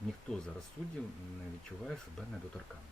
ніхто зараз суддів не відчуває себе недоторканним.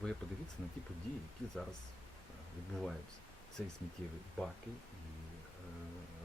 Ви подивіться на ті події, які зараз е, відбуваються. Це і сміттєві баки, і е,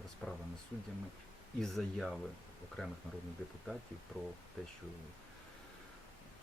розправа над суддями, і заяви окремих народних депутатів про те, що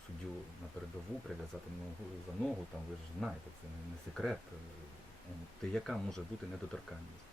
суддю на передову прив'язати ногу за ногу, там ви ж знаєте, це не, секрет. е, То яка може бути недоторканність?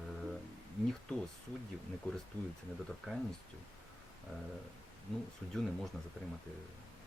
Е, ніхто з суддів не користується недоторканністю. Е, суддю не можна затримати,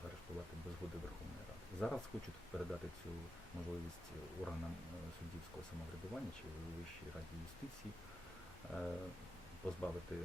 арештувати без згоди Верховної Ради. Зараз хочуть передати цю можливість органам е, суддівського самоврядування чи Вищій раді юстиції, е, позбавити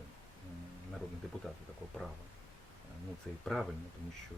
народних депутатів такого права. Е, Ну, це і правильно, тому що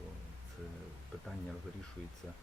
це питання вирішується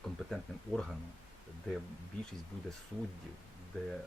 компетентним органом, де більшість буде суддів, де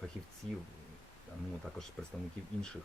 фахівців, ну також представників інших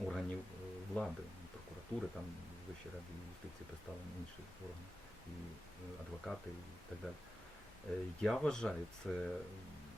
органів влади, прокуратури, там Вищій раді юстиції представлені інші органи, і е, адвокати, і так далі. Е, Я вважаю, це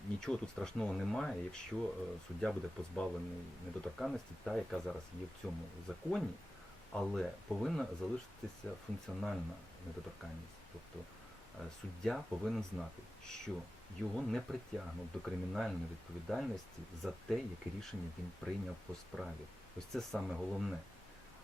нічого тут страшного немає, якщо е, суддя буде позбавлений недоторканності, та, яка зараз є в цьому законі, але повинна залишитися функціональна недоторканність. Тобто суддя повинен знати, що його не притягнуть до кримінальної відповідальності за те, яке рішення він прийняв по справі. Ось це саме головне.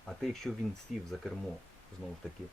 А те, якщо він сів за кермо, знову ж таки,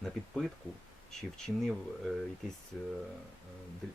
на підпитку, чи вчинив е, якесь е, е,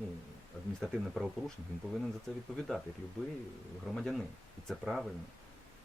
ну, адміністративне правопорушення, він повинен за це відповідати, як будь-який громадянин. І це правильно.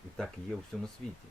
І так є у всьому світі.